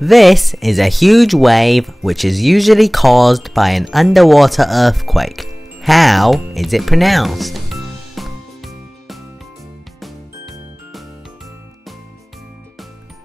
This is a huge wave which is usually caused by an underwater earthquake. How is it pronounced?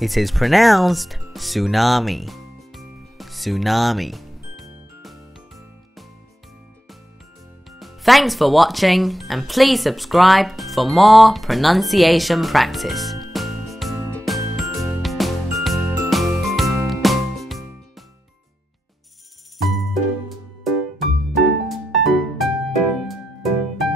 It is pronounced tsunami. Tsunami. Thanks for watching and please subscribe for more pronunciation practice.